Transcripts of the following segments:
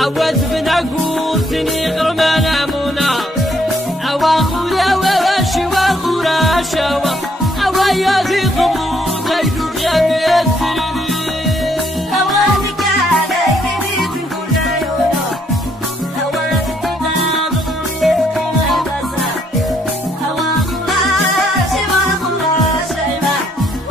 اود بنقول تني غرمانا امونه اواخو chama, agora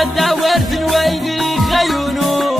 ودا ورد ويلي غيونو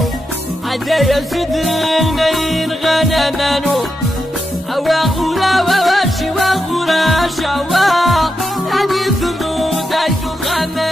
عدا يا سدر المين غنى منو هوا غورا وواشي وغورا شوا يعني ثنو دايتو غمى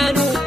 مانو